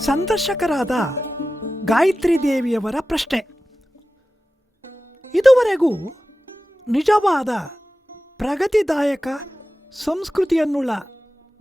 ಸಂದರ್ಶಕರಾದ ಗಾಯತ್ರಿ ದೇವಿಯವರ ಪ್ರಶ್ನೆ. ಇದುವರೆಗೂ ನಿಜವಾದ ಪ್ರಗತಿದಾಯಕ ಸಂಸ್ಕೃತಿಯನ್ನುಳ್ಳ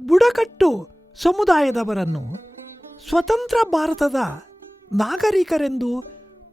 ಬುಡಕಟ್ಟು ಸಮುದಾಯದವರನ್ನು ಸ್ವತಂತ್ರ ಭಾರತದ ನಾಗರಿಕರೆಂದು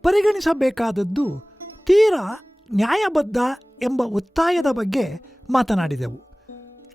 ಪರಿಗಣಿಸಬೇಕಾದದ್ದು ತೀರಾ ನ್ಯಾಯಬದ್ಧ ಎಂಬ ಒತ್ತಾಯದ ಬಗ್ಗೆ ಮಾತನಾಡಿದೆವು.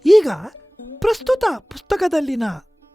ಈಗ ಪ್ರಸ್ತುತ ಪುಸ್ತಕದಲ್ಲಿನ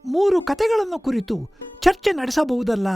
ಮೂರು ಕತೆಗಳನ್ನು ಕುರಿತು ಚರ್ಚೆ ನಡೆಸಬಹುದಲ್ಲ?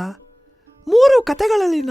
ಮೂರು ಕಥೆಗಳಲ್ಲಿನ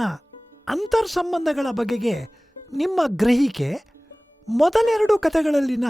ಅಂತರ್ಸಂಬಂಧಗಳ ಬಗೆಗೆ ನಿಮ್ಮ ಗ್ರಹಿಕೆ, ಮೊದಲೆರಡು ಕತೆಗಳಲ್ಲಿನ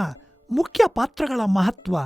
ಮುಖ್ಯ ಪಾತ್ರಗಳ ಮಹತ್ವ,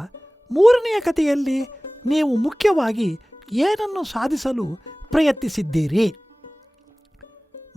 ಮೂರನೆಯ ಕಥೆಯಲ್ಲಿ ನೀವು ಮುಖ್ಯವಾಗಿ ಏನನ್ನು ಸಾಧಿಸಲು ಪ್ರಯತ್ನಿಸಿದ್ದೀರಿ?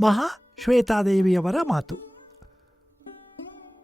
ಮಹಾ ಶ್ವೇತಾದೇವಿಯವರ ಮಾತು.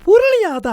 ಪುರಳಿಯಾದ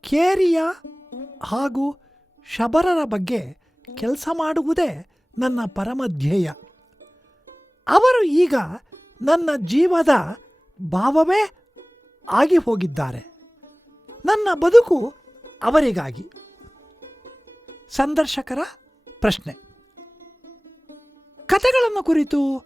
ಕೇರಿಯ ಹಾಗೂ ಶಬರರ ಬಗ್ಗೆ ಕೆಲಸ ಮಾಡುವುದೇ ನನ್ನ ಪರಮ ಧ್ಯೇಯ. ಅವರು ಈಗ ನನ್ನ ಜೀವದ ಭಾವವೇ ಆಗಿ ಹೋಗಿದ್ದಾರೆ. ನನ್ನ ಬದುಕು ಅವರಿಗಾಗಿ. ಸಂದರ್ಶಕರ ಪ್ರಶ್ನೆ. ಕಥೆಗಳನ್ನು ಕುರಿತು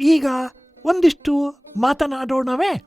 ಈಗ ಒಂದಿಷ್ಟು ಮಾತನಾಡೋಣವೇ?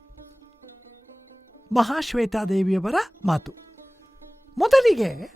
ಮಹಾಶ್ವೇತಾದೇವಿಯವರ ಮಾತು. ಮೊದಲಿಗೆ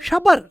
ಶಬರ್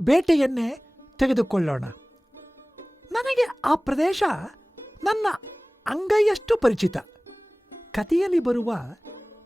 ಬೇಟೆಯನ್ನೇ ತೆಗೆದುಕೊಳ್ಳೋಣ. ನನಗೆ ಆ ಪ್ರದೇಶ ನನ್ನ ಅಂಗೈಯಷ್ಟು ಪರಿಚಿತ. ಕಥೆಯಲ್ಲಿ ಬರುವ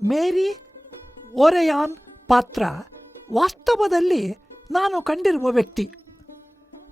ಮೇರಿ ಓರೆಯಾನ್ ಪಾತ್ರ ವಾಸ್ತವದಲ್ಲಿ ನಾನು ಕಂಡಿರುವ ವ್ಯಕ್ತಿ.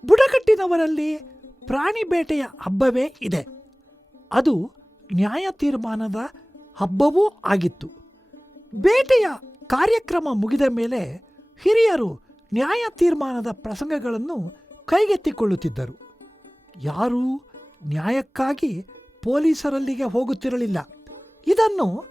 ಬುಡಕಟ್ಟಿನವರಲ್ಲಿ ಪ್ರಾಣಿ ಬೇಟೆಯ ಹಬ್ಬವೇ ಇದೆ. ಅದು ನ್ಯಾಯ ತೀರ್ಮಾನದ ಹಬ್ಬವೂ ಆಗಿತ್ತು. ಬೇಟೆಯ ಕಾರ್ಯಕ್ರಮ ಮುಗಿದ ಮೇಲೆ ಹಿರಿಯರು ನ್ಯಾಯ ತೀರ್ಮಾನದ ಪ್ರಸಂಗಗಳನ್ನು ಕೈಗೆತ್ತಿಕೊಳ್ಳುತ್ತಿದ್ದರು. ಯಾರೂ ನ್ಯಾಯಕ್ಕಾಗಿ ಪೊಲೀಸರಲ್ಲಿಗೆ ಹೋಗುತ್ತಿರಲಿಲ್ಲ. ಇದನ್ನು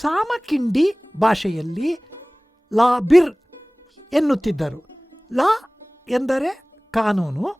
ಸಾಮಕಿಂಡಿ ಭಾಷೆಯಲ್ಲಿ ಲಾ ಬಿರ್ ಎನ್ನುತ್ತಿದ್ದರು. ಲಾ ಎಂದರೆ ಕಾನೂನು,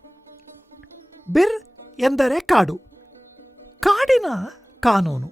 ಬಿರ್ ಎಂದರೆ ಕಾಡು. ಕಾಡಿನ ಕಾನೂನು.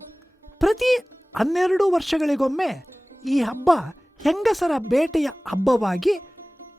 ಪ್ರತಿ ಹನ್ನೆರಡು ವರ್ಷಗಳಿಗೊಮ್ಮೆ ಈ ಹಬ್ಬ ಹೆಂಗಸರ ಬೇಟೆಯ ಹಬ್ಬವಾಗಿ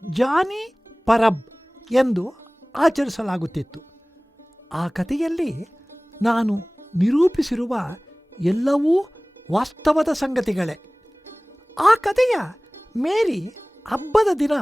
ಜಾನಿ ಪರಬ್ ಎಂದು ಆಚರಿಸಲಾಗುತ್ತಿತ್ತು. ಆ ಕಥೆಯಲ್ಲಿ ನಾನು ನಿರೂಪಿಸಿರುವ ಎಲ್ಲವೂ ವಾಸ್ತವದ ಸಂಗತಿಗಳೇ. ಆ ಕಥೆಯ ಮೇರಿ ಹಬ್ಬದ ದಿನ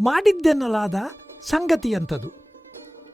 ಮಾಡಿದ್ದೆನ್ನಲಾದ ಸಂಗತಿಯಂಥದು.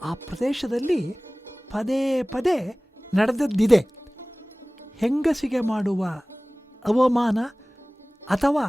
ಆ ಪ್ರದೇಶದಲ್ಲಿ ಪದೇ ಪದೇ ನಡೆದದ್ದಿದೆ. ಹೆಂಗಸಿಗೆ ಮಾಡುವ ಅವಮಾನ ಅಥವಾ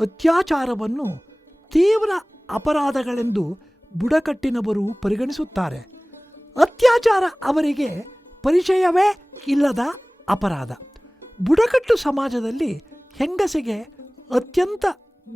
ಅತ್ಯಾಚಾರವನ್ನು ತೀವ್ರ ಅಪರಾಧಗಳೆಂದು ಬುಡಕಟ್ಟಿನವರು ಪರಿಗಣಿಸುತ್ತಾರೆ. ಅತ್ಯಾಚಾರ ಅವರಿಗೆ ಪರಿಚಯವೇ ಇಲ್ಲದ ಅಪರಾಧ. ಬುಡಕಟ್ಟು ಸಮಾಜದಲ್ಲಿ ಹೆಂಗಸಿಗೆ ಅತ್ಯಂತ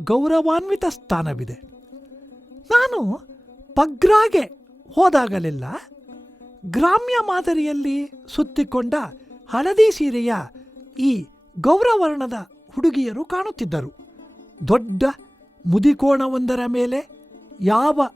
ಗೌರವಾನ್ವಿತ ಸ್ಥಾನವಿದೆ. ನಾನು ಪಗ್ರಾಗೆ ಹೋದಾಗಲೆಲ್ಲ ಗ್ರಾಮ್ಯ ಮಾದರಿಯಲ್ಲಿ ಸುತ್ತಿಕೊಂಡ ಹಳದಿ ಸೀರೆಯ ಈ ಗೌರವರ್ಣದ ಹುಡುಗಿಯರು ಕಾಣುತ್ತಿದ್ದರು. ದೊಡ್ಡ ಮುದಿಕೋಣವೊಂದರ ಮೇಲೆ ಯಾವ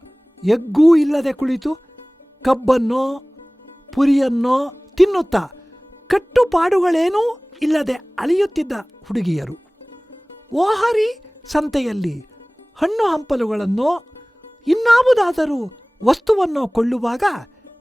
ಎಗ್ಗೂ ಇಲ್ಲದೆ ಕುಳಿತು ಕಬ್ಬನ್ನೋ, ಪುರಿಯನ್ನೋ ತಿನ್ನುತ್ತಾ ಕಟ್ಟುಪಾಡುಗಳೇನೂ ಇಲ್ಲದೆ ಅಲಿಯುತ್ತಿದ್ದ ಹುಡುಗಿಯರು. ಓಹರಿ ಸಂತೆಯಲ್ಲಿ ಹಣ್ಣು ಹಂಪಲುಗಳನ್ನೋ, ಇನ್ನಾವುದಾದರೂ ವಸ್ತುವನ್ನು ಕೊಳ್ಳುವಾಗ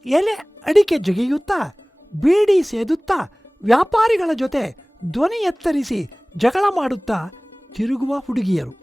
ಎಲೆ ಅಡಿಕೆ ಜಗಿಯುತ್ತಾ, ಬೀಡಿ ಸೇದುತ್ತಾ, ವ್ಯಾಪಾರಿಗಳ ಜೊತೆ ಧ್ವನಿ ಎತ್ತರಿಸಿ ಜಗಳ ಮಾಡುತ್ತಾ ತಿರುಗುವ ಹುಡುಗಿಯರು.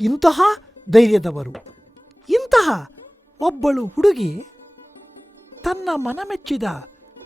ಇಂತಹ ಧೈರ್ಯದವರು, ಇಂತಹ ಒಬ್ಬಳು ಹುಡುಗಿ ತನ್ನ ಮನಮೆಚ್ಚಿದ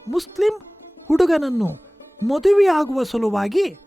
ಮುಸ್ಲಿಂ ಹುಡುಗನನ್ನು ಮದುವೆಯಾಗುವ ಸಲುವಾಗಿ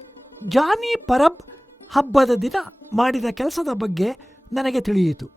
ಜಾನಿ ಪರಬ್ ಹಬ್ಬದ ದಿನ ಮಾಡಿದ ಕೆಲಸದ ಬಗ್ಗೆ ನನಗೆ ತಿಳಿಯಿತು.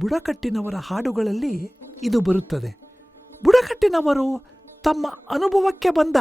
ಬುಡಕಟ್ಟಿನವರ ಹಾಡುಗಳಲ್ಲಿ ಇದು ಬರುತ್ತದೆ. ಬುಡಕಟ್ಟಿನವರು ತಮ್ಮ ಅನುಭವಕ್ಕೆ ಬಂದ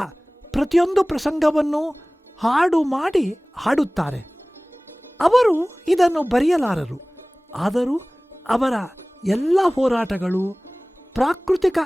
ಪ್ರತಿಯೊಂದು ಪ್ರಸಂಗವನ್ನು ಹಾಡು ಮಾಡಿ ಹಾಡುತ್ತಾರೆ. ಅವರು ಇದನ್ನು ಬರೆಯಲಾರರು. ಆದರೂ ಅವರ ಎಲ್ಲ ಹೋರಾಟಗಳು, ಪ್ರಾಕೃತಿಕ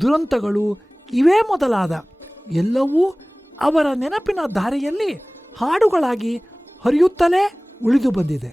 ದುರಂತಗಳು ಇವೇ ಮೊದಲಾದ ಎಲ್ಲವೂ ಅವರ ನೆನಪಿನ ದಾರಿಯಲ್ಲಿ ಹಾಡುಗಳಾಗಿ ಹರಿಯುತ್ತಲೇ ಉಳಿದು ಬಂದಿದೆ.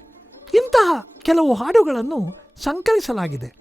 ಇಂತಹ ಕೆಲವು ಹಾಡುಗಳನ್ನು ಸಂಕಲಿಸಲಾಗಿದೆ.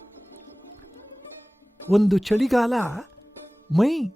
ಒಂದು ಚಳಿಗಾಲ ಮೈ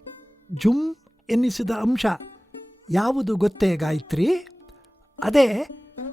ಜುಮ್ ಎನ್ನಿಸಿದ ಅಂಶ ಯಾವುದು ಗೊತ್ತೇ ಗಾಯತ್ರಿ? ಅದೇ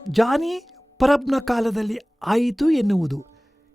ಜಾನಿ ಪರಬ್ನ ಕಾಲದಲ್ಲಿ ಆಯಿತು ಎನ್ನುವುದು.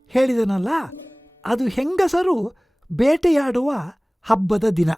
ಹೇಳಿದನಲ್ಲ, ಅದು ಹೆಂಗಸರು ಬೇಟೆಯಾಡುವ ಹಬ್ಬದ ದಿನ.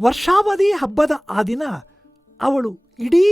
ವರ್ಷಾವಧಿ ಹಬ್ಬದ ಆ ದಿನ ಅವಳು ಇಡೀ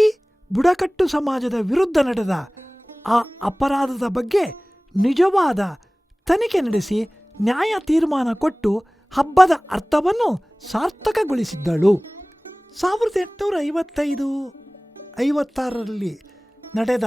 ಬುಡಕಟ್ಟು ಸಮಾಜದ ವಿರುದ್ಧ ನಡೆದ ಆ ಅಪರಾಧದ ಬಗ್ಗೆ ನಿಜವಾದ ತನಿಖೆ ನಡೆಸಿ ನ್ಯಾಯ ತೀರ್ಮಾನ ಕೊಟ್ಟು ಹಬ್ಬದ ಅರ್ಥವನ್ನು ಸಾರ್ಥಕಗೊಳಿಸಿದ್ದಳು. ಸಾವಿರದ ಎಂಟುನೂರ ಐವತ್ತೈದು, ಐವತ್ತಾರರಲ್ಲಿ ನಡೆದ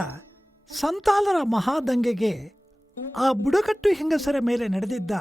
ಸಂತಾಲರ ಮಹಾದಂಗೆಗೆ ಆ ಬುಡಕಟ್ಟು ಹೆಂಗಸರ ಮೇಲೆ ನಡೆದಿದ್ದ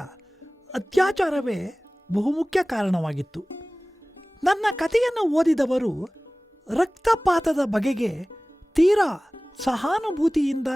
ಅತ್ಯಾಚಾರವೇ ಬಹುಮುಖ್ಯ ಕಾರಣವಾಗಿತ್ತು. ನನ್ನ ಕಥೆಯನ್ನು ಓದಿದವರು ರಕ್ತಪಾತದ ಬಗೆಗೆ ತೀರಾ ಸಹಾನುಭೂತಿಯಿಂದ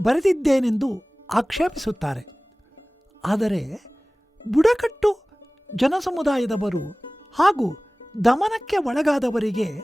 ಬರೆದಿದ್ದೇನೆಂದು ಆಕ್ಷೇಪಿಸುತ್ತಾರೆ. ಆದರೆ ಬುಡಕಟ್ಟು ಜನಸಮುದಾಯದವರು ಹಾಗೂ ದಮನಕ್ಕೆ ಒಳಗಾದವರಿಗೆ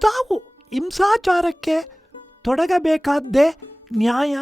ತಾವು ಹಿಂಸಾಚಾರಕ್ಕೆ ತೊಡಗಬೇಕಾದ್ದೇ ನ್ಯಾಯ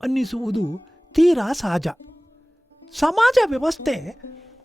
ಅನ್ನಿಸುವುದು ತೀರಾ ಸಹಜ. ಸಮಾಜ ವ್ಯವಸ್ಥೆ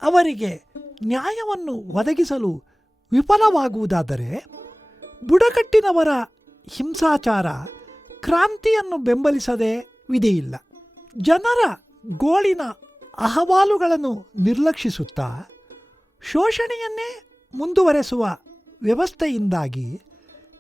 ಅವರಿಗೆ ನ್ಯಾಯವನ್ನು ಒದಗಿಸಲು ವಿಫಲವಾಗುವುದಾದರೆ ಬುಡಕಟ್ಟಿನವರ ಹಿಂಸಾಚಾರ ಕ್ರಾಂತಿಯನ್ನು ಬೆಂಬಲಿಸದೆ ವಿಧಿಯಿಲ್ಲ. ಜನರ ಗೋಳಿನ ಅಹವಾಲುಗಳನ್ನು ನಿರ್ಲಕ್ಷಿಸುತ್ತಾ ಶೋಷಣೆಯನ್ನೇ ಮುಂದುವರೆಸುವ ವ್ಯವಸ್ಥೆಯಿಂದಾಗಿ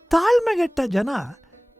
ತಾಳ್ಮೆಗೆಟ್ಟ ಜನ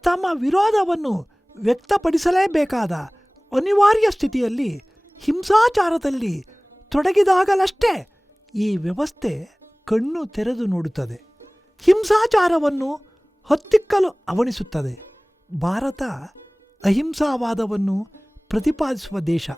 ತಮ್ಮ ವಿರೋಧವನ್ನು ವ್ಯಕ್ತಪಡಿಸಲೇಬೇಕಾದ ಅನಿವಾರ್ಯ ಸ್ಥಿತಿಯಲ್ಲಿ ಹಿಂಸಾಚಾರದಲ್ಲಿ ತೊಡಗಿದಾಗಲಷ್ಟೇ ಈ ವ್ಯವಸ್ಥೆ ಕಣ್ಣು ತೆರೆದು ನೋಡುತ್ತದೆ. ಹಿಂಸಾಚಾರವನ್ನು ಹೊತ್ತಿಕ್ಕಲು ಅವಣಿಸುತ್ತದೆ. ಭಾರತ ಅಹಿಂಸಾವಾದವನ್ನು ಪ್ರತಿಪಾದಿಸುವ ದೇಶ.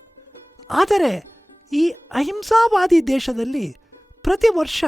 ಆದರೆ ಈ ಅಹಿಂಸಾವಾದಿ ದೇಶದಲ್ಲಿ ಪ್ರತಿ ವರ್ಷ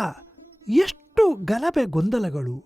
ಎಷ್ಟು ಗಲಭೆ ಗೊಂದಲಗಳು,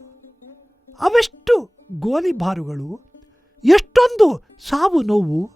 ಅವೆಷ್ಟು ಗೋಲಿಬಾರುಗಳು, ಎಷ್ಟೊಂದು ಸಾವು ನೋವು,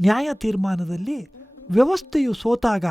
ನ್ಯಾಯ ತೀರ್ಮಾನದಲ್ಲಿ ವ್ಯವಸ್ಥೆಯು ಸೋತಾಗ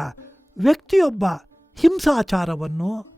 ವ್ಯಕ್ತಿಯೊಬ್ಬ ಹಿಂಸಾಚಾರವನ್ನು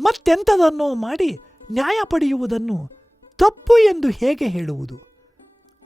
ಮತ್ತೆಂಥದನ್ನೋ ಮಾಡಿ ನ್ಯಾಯ ಪಡೆಯುವುದನ್ನು ತಪ್ಪು ಎಂದು ಹೇಗೆ ಹೇಳುವುದು?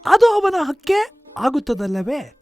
ಅದು ಅವನ ಹಕ್ಕೇ ಆಗುತ್ತದಲ್ಲವೇ?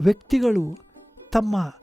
ವ್ಯಕ್ತಿಗಳು ತಮ್ಮ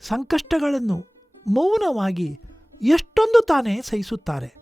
ಸಂಕಷ್ಟಗಳನ್ನು ಮೌನವಾಗಿ ಎಷ್ಟೊಂದು ತಾನೇ ಸಹಿಸುತ್ತಾರೆ.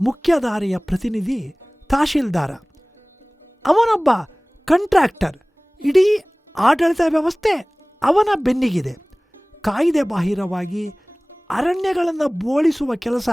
ಮುಖ್ಯಧಾರೆಯ ಪ್ರತಿನಿಧಿ ತಹಶೀಲ್ದಾರ. ಅವನೊಬ್ಬ ಕಂಟ್ರಾಕ್ಟರ್ ಇಡೀ ಆಡಳಿತ ವ್ಯವಸ್ಥೆ ಅವನ ಬೆನ್ನಿಗಿದೆ. ಕಾಯ್ದೆ ಬಾಹಿರವಾಗಿ ಅರಣ್ಯಗಳನ್ನು ಬೋಳಿಸುವ ಕೆಲಸ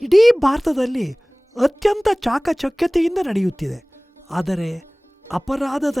ಇಡೀ ಭಾರತದಲ್ಲಿ ಅತ್ಯಂತ ಚಾಕಚಕ್ಯತೆಯಿಂದ ನಡೆಯುತ್ತಿದೆ. ಆದರೆ ಅಪರಾಧದ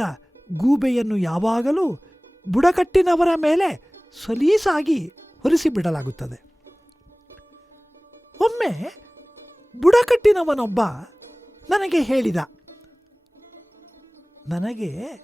ಗೂಬೆಯನ್ನು ಯಾವಾಗಲೂ ಬುಡಕಟ್ಟಿನವರ ಮೇಲೆ ಸಲೀಸಾಗಿ ಹೊರಿಸಿಬಿಡಲಾಗುತ್ತದೆ. ಒಮ್ಮೆ ಬುಡಕಟ್ಟಿನವನೊಬ್ಬ ನನಗೆ ಹೇಳಿದ. ನನಗೆ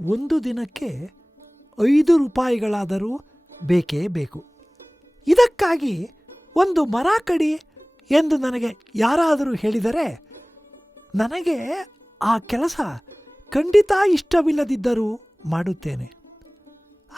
ಒಂದು ದಿನಕ್ಕೆ ಐದು ರೂಪಾಯಿಗಳಾದರೂ ಬೇಕೇ ಬೇಕು. ಇದಕ್ಕಾಗಿ ಒಂದು ಮರ ಕಡಿ ಎಂದು ನನಗೆ ಯಾರಾದರೂ ಹೇಳಿದರೆ ನನಗೆ ಆ ಕೆಲಸ ಖಂಡಿತ ಇಷ್ಟವಿಲ್ಲದಿದ್ದರೂ ಮಾಡುತ್ತೇನೆ.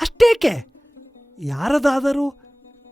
ಅಷ್ಟೇಕೆ? ಯಾರದಾದರೂ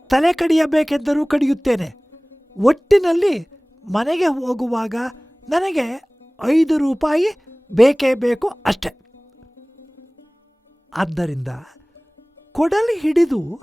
ತಲೆ ಕಡಿಯಬೇಕೆಂದರೂ ಕಡಿಯುತ್ತೇನೆ. ಒಟ್ಟಿನಲ್ಲಿ ಮನೆಗೆ ಹೋಗುವಾಗ ನನಗೆ ಐದು ರೂಪಾಯಿ ಬೇಕೇ ಬೇಕು ಅಷ್ಟೆ. ಆದ್ದರಿಂದ ಕೊಡಲಿ ಹಿಡಿದು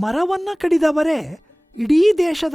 ಮರವನ್ನು ಕಡಿದವರೇ ಇಡೀ ದೇಶದ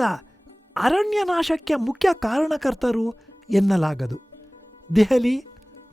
ಅರಣ್ಯ ನಾಶಕ್ಕೆ ಮುಖ್ಯ ಕಾರಣಕರ್ತರು ಎನ್ನಲಾಗದು. ದೆಹಲಿ,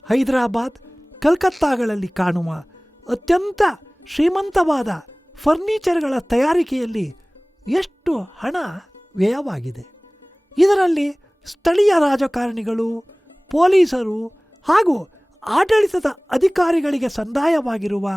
ಹೈದರಾಬಾದ್, ಕಲ್ಕತ್ತಾಗಳಲ್ಲಿ ಕಾಣುವ ಅತ್ಯಂತ ಶ್ರೀಮಂತವಾದ ಫರ್ನಿಚರ್ಗಳ ತಯಾರಿಕೆಯಲ್ಲಿ ಎಷ್ಟು ಹಣ ವ್ಯಯವಾಗಿದೆ. ಇದರಲ್ಲಿ ಸ್ಥಳೀಯ ರಾಜಕಾರಣಿಗಳು, ಪೊಲೀಸರು ಹಾಗೂ ಆಡಳಿತದ ಅಧಿಕಾರಿಗಳಿಗೆ ಸಂದಾಯವಾಗಿರುವ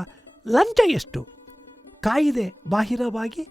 ಲಂಚ ಎಷ್ಟು? ಕಾಯಿದೆ ಬಾಹಿರವಾಗಿ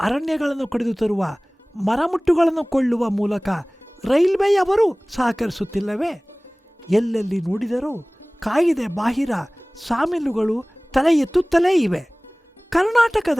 ಅರಣ್ಯಗಳನ್ನು ಕಡಿದು ತರುವ ಮರಮುಟ್ಟುಗಳನ್ನು ಕೊಳ್ಳುವ ಮೂಲಕ ರೈಲ್ವೆಯವರು ಸಹಕರಿಸುತ್ತಿಲ್ಲವೇ? ಎಲ್ಲೆಲ್ಲಿ ನೋಡಿದರೂ ಕಾಯಿದೆ ಬಾಹಿರ ಸಾಮಿಲುಗಳು ತಲೆ ಎತ್ತುತ್ತಲೇ ಇವೆ. ಕರ್ನಾಟಕದ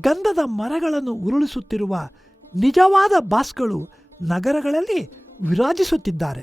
ಗಂಧದ ಮರಗಳನ್ನು ಉರುಳಿಸುತ್ತಿರುವ ನಿಜವಾದ ಬಾಸ್ಗಳು ನಗರಗಳಲ್ಲಿ ವಿರಾಜಿಸುತ್ತಿದ್ದಾರೆ.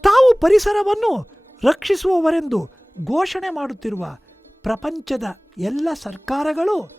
ತಾವು ಪರಿಸರವನ್ನು ರಕ್ಷಿಸುವವರೆಂದು ಘೋಷಣೆ ಮಾಡುತ್ತಿರುವ ಪ್ರಪಂಚದ ಎಲ್ಲ ಸರ್ಕಾರಗಳು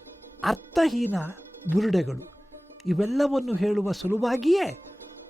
ಅರ್ಥಹೀನ ಬುರುಡೆಗಳು. ಇವೆಲ್ಲವನ್ನು ಹೇಳುವ ಸಲುವಾಗಿಯೇ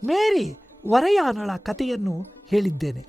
ಮೇರಿ ವರಯಾನಳ ಕಥೆಯನ್ನು ಹೇಳಿದ್ದೇನೆ.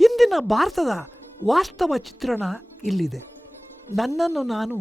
ಇಂದಿನ ಭಾರತದ ವಾಸ್ತವ ಚಿತ್ರಣ ಇಲ್ಲಿದೆ. ನನ್ನನ್ನು ನಾನು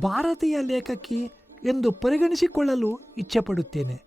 ಭಾರತೀಯ ಲೇಖಕಿ ಎಂದು ಪರಿಗಣಿಸಿಕೊಳ್ಳಲು ಇಚ್ಛೆಪಡುತ್ತೇನೆ.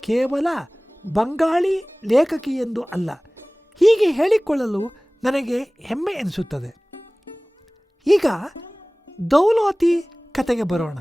ಕೇವಲ ಬಂಗಾಳಿ ಲೇಖಕಿ ಎಂದು ಅಲ್ಲ, ಹೀಗೆ ಹೇಳಿಕೊಳ್ಳಲು ನನಗೆ ಹೆಮ್ಮೆ ಎನಿಸುತ್ತದೆ. ಈಗ ದೌಲೋತಿ ಕತೆಗೆ ಬರೋಣ.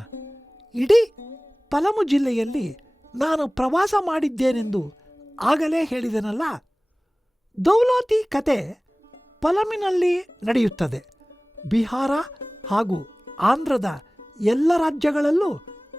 ಇಡೀ ಪಲಮು ಜಿಲ್ಲೆಯಲ್ಲಿ ನಾನು ಪ್ರವಾಸ ಮಾಡಿದ್ದೇನೆಂದು ಆಗಲೇ ಹೇಳಿದೆನಲ್ಲ, ದೌಲೋತಿ ಕತೆ ಪಲಮಿನಲ್ಲಿ ನಡೆಯುತ್ತದೆ. ಬಿಹಾರ ಹಾಗೂ ಆಂಧ್ರದ ಎಲ್ಲ ರಾಜ್ಯಗಳಲ್ಲೂ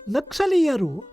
ನಕ್ಸಲೀಯರು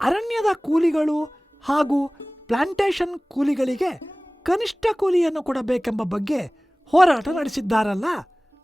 ಅರಣ್ಯದ ಕೂಲಿಗಳು ಹಾಗೂ ಪ್ಲಾಂಟೇಶನ್ ಕೂಲಿಗಳಿಗೆ ಕನಿಷ್ಠ ಕೂಲಿಯನ್ನು ಕೊಡಬೇಕೆಂಬ ಬಗ್ಗೆ ಹೋರಾಟ ನಡೆಸಿದ್ದಾರಲ್ಲ?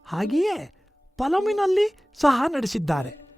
ಹಾಗೆಯೇ ಪಲಮಿನಲ್ಲಿ ಸಹ ನಡೆಸಿದ್ದಾರೆ.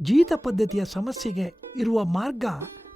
ಜೀತ ಪದ್ಧತಿಯ ಸಮಸ್ಯೆಗೆ ಇರುವ ಮಾರ್ಗ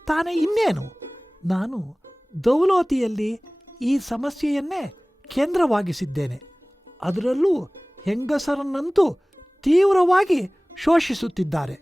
ತಾನೇ ಇನ್ನೇನು? ನಾನು ದೌಲೋತಿಯಲ್ಲಿ ಈ ಸಮಸ್ಯೆಯನ್ನೇ ಕೇಂದ್ರವಾಗಿಸಿದ್ದೇನೆ. ಅದರಲ್ಲೂ ಹೆಂಗಸರನ್ನಂತೂ ತೀವ್ರವಾಗಿ ಶೋಷಿಸುತ್ತಿದ್ದಾರೆ.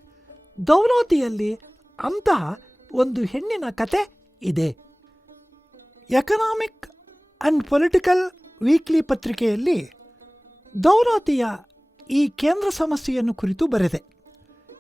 ದೌಲೋತಿಯಲ್ಲಿ ಅಂತಹ ಒಂದು ಹೆಣ್ಣಿನ ಕತೆ ಇದೆ. ಎಕನಾಮಿಕ್ ಅಂಡ್ ಪೊಲಿಟಿಕಲ್ ವೀಕ್ಲಿ ಪತ್ರಿಕೆಯಲ್ಲಿ ದೌರಾತಿಯ ಈ ಕೇಂದ್ರ ಸಮಸ್ಯೆಯನ್ನು ಕುರಿತು ಬರೆದೆ.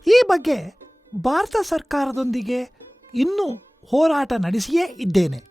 ಈ ಬಗ್ಗೆ ಭಾರತ ಸರ್ಕಾರದೊಂದಿಗೆ ಇನ್ನೂ ಹೋರಾಟ ನಡೆಸಿಯೇ ಇದ್ದೇನೆ.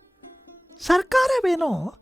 ಸರ್ಕಾರವೇನೋ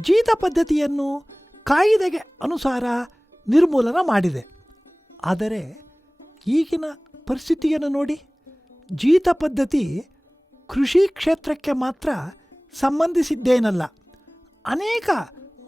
ಜೀತ ಪದ್ಧತಿಯನ್ನು ಕಾಯಿದೆಗೆ ಅನುಸಾರ ನಿರ್ಮೂಲನ ಮಾಡಿದೆ. ಆದರೆ ಈಗಿನ ಪರಿಸ್ಥಿತಿಯನ್ನು ನೋಡಿ ಜೀತ ಪದ್ಧತಿ ಕೃಷಿ ಕ್ಷೇತ್ರಕ್ಕೆ ಮಾತ್ರ ಸಂಬಂಧಿಸಿದ್ದೇನಲ್ಲ. ಅನೇಕ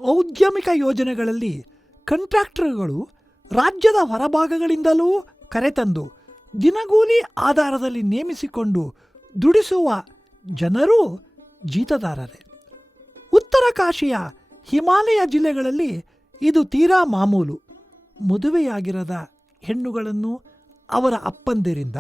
ಔದ್ಯಮಿಕ ಯೋಜನೆಗಳಲ್ಲಿ ಕಂಟ್ರಾಕ್ಟರ್ಗಳು ರಾಜ್ಯದ ಹೊರಭಾಗಗಳಿಂದಲೂ ಕರೆತಂದು ದಿನಗೂಲಿ ಆಧಾರದಲ್ಲಿ ನೇಮಿಸಿಕೊಂಡು ದುಡಿಸುವ ಜನರೂ ಜೀತದಾರರೇ. ಉತ್ತರ ಕಾಶಿಯ ಹಿಮಾಲಯ ಜಿಲ್ಲೆಗಳಲ್ಲಿ ಇದು ತೀರಾ ಮಾಮೂಲು. ಮದುವೆಯಾಗಿರದ ಹೆಣ್ಣುಗಳನ್ನು ಅವರ ಅಪ್ಪಂದಿರಿಂದ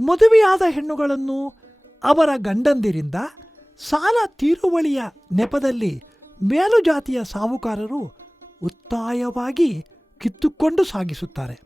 ಮದುವೆಯಾದ ಹೆಣ್ಣುಗಳನ್ನು ಅವರ ಗಂಡಂದಿರಿಂದ ಸಾಲ ತೀರುವಳಿಯ ನೆಪದಲ್ಲಿ ಮೇಲುಜಾತಿಯ ಸಾಹುಕಾರರು ಒತ್ತಾಯವಾಗಿ ಕಿತ್ತುಕೊಂಡು ಸಾಗಿಸುತ್ತಾರೆ.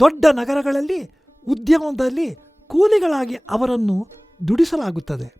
ದೊಡ್ಡ ನಗರಗಳಲ್ಲಿ, ಉದ್ಯಮದಲ್ಲಿ ಕೂಲಿಗಳಾಗಿ ಅವರನ್ನು ದುಡಿಸಲಾಗುತ್ತದೆ.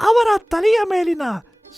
ಅವರ ತಲೆಯ ಮೇಲಿನ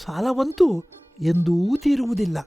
ಸಾಲವಂತೂ ಎಂದೂ ತೀರುವುದಿಲ್ಲ.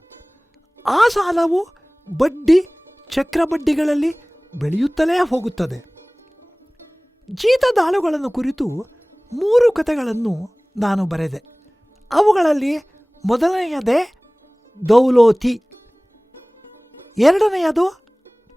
ಆ ಸಾಲವು ಬಡ್ಡಿ, ಚಕ್ರಬಡ್ಡಿಗಳಲ್ಲಿ ಬೆಳೆಯುತ್ತಲೇ ಹೋಗುತ್ತದೆ. ಜೀತದಾಳುಗಳನ್ನು ಕುರಿತು ಮೂರು ಕಥೆಗಳನ್ನು ನಾನು ಬರೆದೆ. ಅವುಗಳಲ್ಲಿ ಮೊದಲನೆಯದೇ ದೌಲೋತಿ, ಎರಡನೆಯದು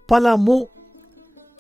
ಪಲಮು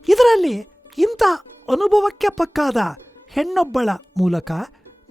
ಇದರಲ್ಲಿ ಇಂಥ ಅನುಭವಕ್ಕೆ ಪಕ್ಕಾದ ಹೆಣ್ಣೊಬ್ಬಳ ಮೂಲಕ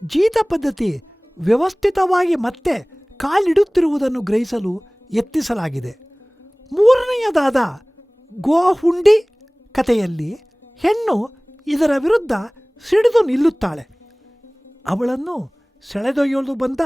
ಜೀತ ಪದ್ಧತಿ ವ್ಯವಸ್ಥಿತವಾಗಿ ಮತ್ತೆ ಕಾಲಿಡುತ್ತಿರುವುದನ್ನು ಗ್ರಹಿಸಲು ಯತ್ನಿಸಲಾಗಿದೆ. ಮೂರನೆಯದಾದ ಗೋಹುಂಡಿ ಕಥೆಯಲ್ಲಿ ಹೆಣ್ಣು ಇದರ ವಿರುದ್ಧ ಸಿಡಿದು ನಿಲ್ಲುತ್ತಾಳೆ. ಅವಳನ್ನು ಸೆಳೆದೊಯ್ಯಲು ಬಂದ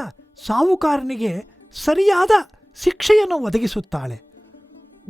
ಸಾವುಕಾರನಿಗೆ ಸರಿಯಾದ ಶಿಕ್ಷೆಯನ್ನು ಒದಗಿಸುತ್ತಾಳೆ.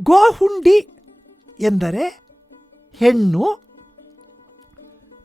ಗೋಹುಂಡಿ ಎಂದರೆ ಹೆಣ್ಣು,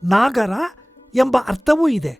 ನಾಗರ ಎಂಬ ಅರ್ಥವೂ ಇದೆ.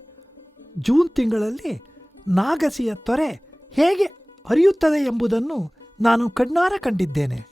ಜೂನ್ ತಿಂಗಳಲ್ಲಿ ನಾಗಸಿಯ ತೊರೆ ಹೇಗೆ ಹರಿಯುತ್ತದೆ ಎಂಬುದನ್ನು ನಾನು ಕಣ್ಣಾರ ಕಂಡಿದ್ದೇನೆ.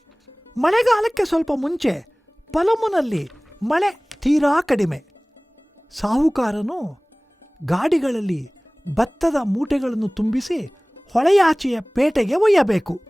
ಮಳೆಗಾಲಕ್ಕೆ ಸ್ವಲ್ಪ ಮುಂಚೆ ಪಲಮುನಲ್ಲಿ ಮಳೆ ತೀರಾ ಕಡಿಮೆ. ಸಾಹುಕಾರನು ಗಾಡಿಗಳಲ್ಲಿ ಭತ್ತದ ಮೂಟೆಗಳನ್ನು ತುಂಬಿಸಿ ಹೊಳೆಯಾಚೆಯ ಪೇಟೆಗೆ ಒಯ್ಯಬೇಕು.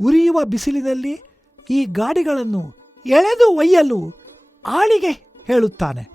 ಉರಿಯುವ ಬಿಸಿಲಿನಲ್ಲಿ ಈ ಗಾಡಿಗಳನ್ನು ಎಳೆದು ಒಯ್ಯಲು ಆಳಿಗೆ ಹೇಳುತ್ತಾನೆ.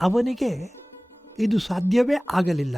ಅವನಿಗೆ ಇದು ಸಾಧ್ಯವೇ ಆಗಲಿಲ್ಲ.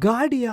ಗಾಡಿಯ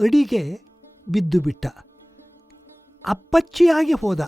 ಅಡಿಗೆ ಬಿದ್ದುಬಿಟ್ಟ. ಅಪ್ಪಚ್ಚಿಯಾಗಿ ಹೋದ.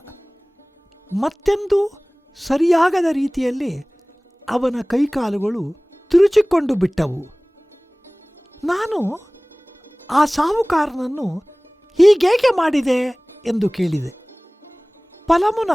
ಮತ್ತೆಂದೂ ಸರಿಯಾಗದ ರೀತಿಯಲ್ಲಿ ಅವನ ಕೈಕಾಲುಗಳು ತಿರುಚಿಕೊಂಡು ಬಿಟ್ಟವು. ನಾನು ಆ ಸಾಹುಕಾರನನ್ನು ಹೀಗೇಕೆ ಮಾಡಿದೆ ಎಂದು ಕೇಳಿದೆ. ಫಲಮುನ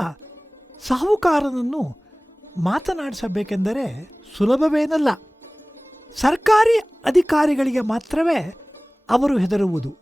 ಸಾಹುಕಾರನನ್ನು ಮಾತನಾಡಿಸಬೇಕೆಂದರೆ ಸುಲಭವೇನಲ್ಲ. ಸರ್ಕಾರಿ ಅಧಿಕಾರಿಗಳಿಗೆ ಮಾತ್ರವೇ ಅವರು ಹೆದರುವುದು.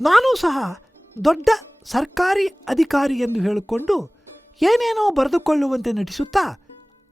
ನಾನು ಸಹ ದೊಡ್ಡ ಸರ್ಕಾರಿ ಅಧಿಕಾರಿ ಎಂದು ಹೇಳಿಕೊಂಡು ಏನೇನೋ ಬರೆದುಕೊಳ್ಳುವಂತೆ ನಟಿಸುತ್ತಾ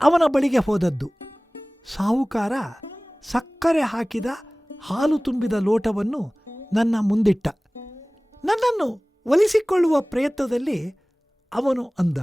ಅವನ ಬಳಿಗೆ ಹೋದದ್ದು. ಸಾಹುಕಾರ ಸಕ್ಕರೆ ಹಾಕಿದ ಹಾಲು ತುಂಬಿದ ಲೋಟವನ್ನು ನನ್ನ ಮುಂದಿಟ್ಟ. ನನ್ನನ್ನು ಒಲಿಸಿಕೊಳ್ಳುವ ಪ್ರಯತ್ನದಲ್ಲಿ ಅವನು ಅಂದ,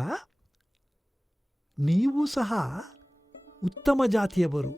ನೀವು ಸಹ ಉತ್ತಮ ಜಾತಿಯವರು.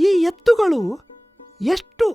ಈ ಎತ್ತುಗಳು ಎಷ್ಟು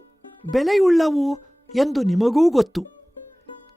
ಬೆಲೆಯುಳ್ಳವು ಎಂದು ನಿಮಗೂ ಗೊತ್ತು.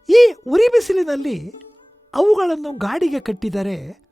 ಈ ಉರಿ ಬಿಸಿಲಿನಲ್ಲಿ ಅವುಗಳನ್ನು ಗಾಡಿಗೆ ಕಟ್ಟಿದರೆ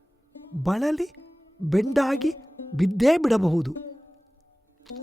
ಬಳಲಿ ಬೆಂಡಾಗಿ ಬಿದ್ದೇ ಬಿಡಬಹುದು.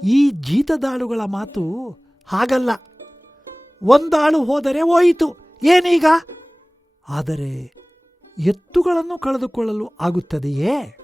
ಈ ಜೀತದಾಳುಗಳ ಮಾತು ಹಾಗಲ್ಲ. ಒಂದಾಳು ಹೋದರೆ ಹೋಯಿತು, ಏನೀಗ? ಆದರೆ ಎತ್ತುಗಳನ್ನು ಕಳೆದುಕೊಳ್ಳಲು ಆಗುತ್ತದೆಯೇ?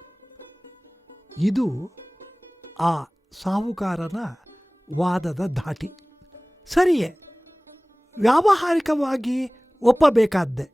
ಇದು ಆ ಸಾಹುಕಾರನ ವಾದದ ಧಾಟಿ. ಸರಿಯೇ, ವ್ಯಾವಹಾರಿಕವಾಗಿ ಒಪ್ಪಬೇಕಾದ್ದೆ.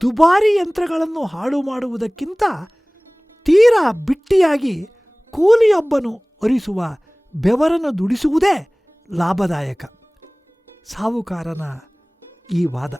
ದುಬಾರಿ ಯಂತ್ರಗಳನ್ನು ಹಾಳು ಮಾಡುವುದಕ್ಕಿಂತ ತೀರಾ ಬಿಟ್ಟಿಯಾಗಿ ಕೂಲಿಯೊಬ್ಬನು ಒರಿಸುವ ಬೆವರನ್ನು ದುಡಿಸುವುದೇ ಲಾಭದಾಯಕ. ಸಾವುಕಾರನ ಈ ವಾದ.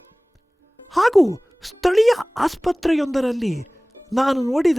ಹಾಗೂ ಸ್ಥಳೀಯ ಆಸ್ಪತ್ರೆಯೊಂದರಲ್ಲಿ ನಾನು ನೋಡಿದ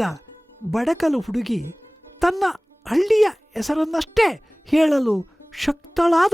ಬಡಕಲು ಹುಡುಗಿ ತನ್ನ ಹಳ್ಳಿಯ ಹೆಸರನ್ನಷ್ಟೇ ಹೇಳಲು ಶಕ್ತಳಾದ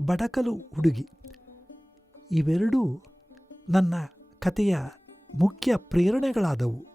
ಬಡಕಲು ಹುಡುಗಿ. ಇವೆರಡೂ ನನ್ನ ಕಥೆಯ ಮುಖ್ಯ ಪ್ರೇರಣೆಗಳಾದವು.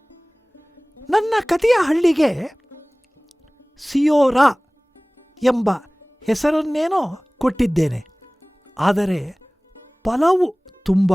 ನನ್ನ ಕಥೆಯ ಹಳ್ಳಿಗೆ ಸಿಯೋರಾ ಎಂಬ ಹೆಸರನ್ನೇನೋ ಕೊಟ್ಟಿದ್ದೇನೆ. ಆದರೆ ಫಲವು ತುಂಬ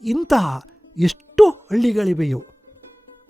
ಇಂತಹ ಎಷ್ಟು ಹಳ್ಳಿಗಳಿವೆಯೋ.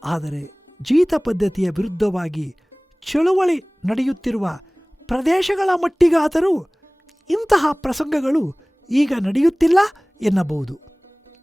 ಆದರೆ ಜೀತ ಪದ್ಧತಿಯ ವಿರುದ್ಧವಾಗಿ ಚಳುವಳಿ ನಡೆಯುತ್ತಿರುವ ಪ್ರದೇಶಗಳ ಮಟ್ಟಿಗಾದರೂ ಇಂತಹ ಪ್ರಸಂಗಗಳು ಈಗ ನಡೆಯುತ್ತಿಲ್ಲ ಎನ್ನಬಹುದು.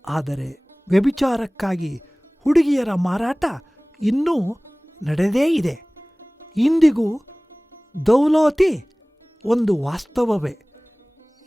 ಆದರೆ ವ್ಯಭಿಚಾರಕ್ಕಾಗಿ ಹುಡುಗಿಯರ ಮಾರಾಟ ಇನ್ನೂ ನಡೆದೇ ಇದೆ. ಇಂದಿಗೂ ದೌಲೋತಿ ಒಂದು ವಾಸ್ತವವೇ.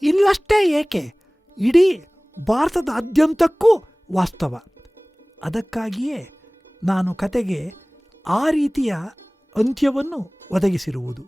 ಇಲ್ಲಷ್ಟೇ ಏಕೆ? ಇಡೀ ಭಾರತದಾದ್ಯಂತಕ್ಕೂ ವಾಸ್ತವ. ಅದಕ್ಕಾಗಿಯೇ ನಾನು ಕತೆಗೆ ಆ ರೀತಿಯ ಅಂತ್ಯವನ್ನು ಒದಗಿಸಿರುವುದು.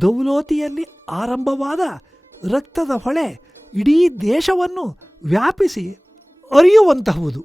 ದೌಲೋತಿಯಲ್ಲಿ ಆರಂಭವಾದ ರಕ್ತದ ಹೊಳೆ ಇಡೀ ದೇಶವನ್ನು ವ್ಯಾಪಿಸಿ ಅರಿಯುವಂತಹುದು.